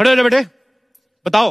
खड़े हो जाओ बेटे। बताओ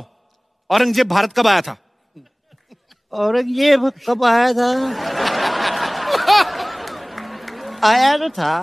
औरंगज़ेब भारत कब आया था? औरंगज़ेब कब आया था? आया तो था।